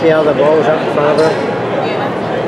See how the ball was up in front of her?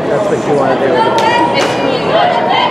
That's what you want to do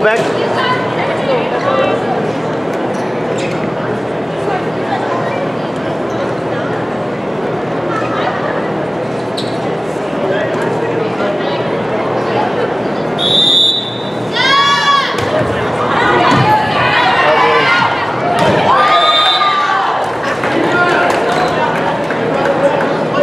back.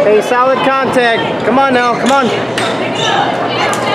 Hey, solid contact. Come on now, come on.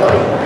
histórico.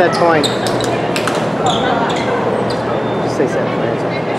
Set point. Just say set point.